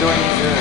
doing good.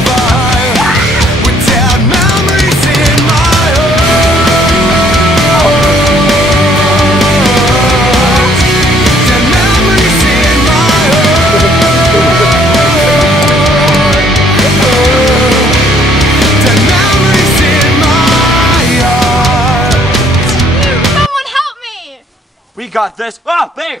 Got this. Oh, babe.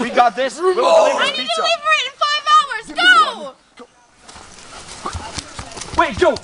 we got this. We'll deliver I this need to pizza. deliver it in five hours! Go! Wait, Joe.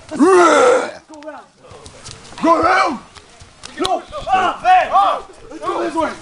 Go around! No. Ah, babe. Let's go this way!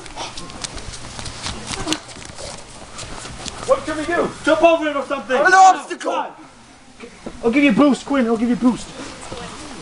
What can we do? Jump over it or something. An obstacle! I'll give you a boost, Quinn. I'll give you a boost.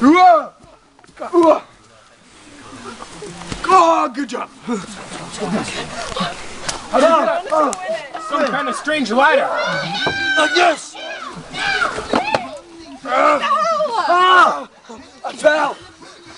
Ooh-ah! Ooh-ah! Oh, good job! Hello! Some kind of strange ladder. Uh, Like this! Ah! I fell!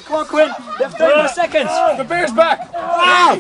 Come on, Quinn. You have 30 more seconds. The bear's back! Ah!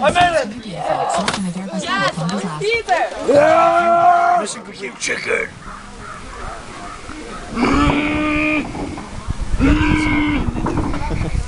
I made it. Yes, Yeah! Mission complete, chicken!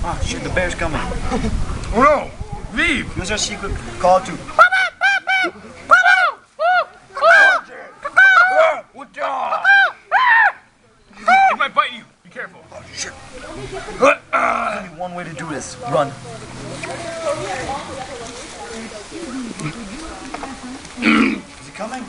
Ah, shit, the bear's coming. Oh no! Leave! Use our secret call to. Ah, It might bite you. Be careful. Oh, shit. Ah, ah. Only one way to do this. Run. Is he coming?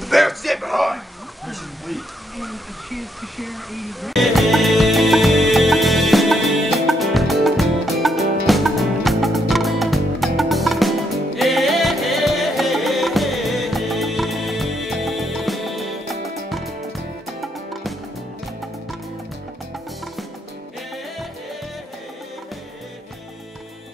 The bear, stay behind! and a chance to share 80 grand.